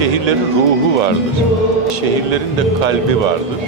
Şehirlerin ruhu vardır. Şehirlerin de kalbi vardır.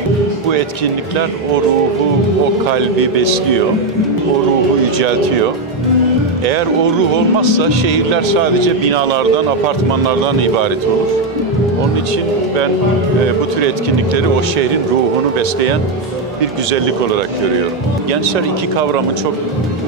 Bu etkinlikler o ruhu, o kalbi besliyor. O ruhu yüceltiyor. Eğer o ruh olmazsa şehirler sadece binalardan, apartmanlardan ibaret olur. Onun için ben e, bu tür etkinlikleri o şehrin ruhunu besleyen bir güzellik olarak görüyorum. Gençler iki kavramı çok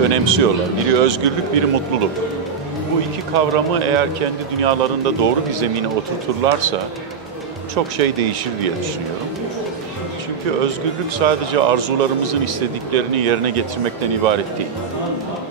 önemsiyorlar. Biri özgürlük, biri mutluluk. Kavramı eğer kendi dünyalarında doğru bir zemine oturturlarsa çok şey değişir diye düşünüyorum. Çünkü özgürlük sadece arzularımızın istediklerini yerine getirmekten ibaret değil.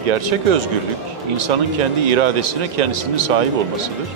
Gerçek özgürlük insanın kendi iradesine kendisinin sahip olmasıdır.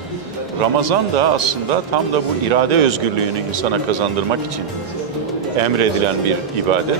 Ramazan da aslında tam da bu irade özgürlüğünü insana kazandırmak için emredilen bir ibadet.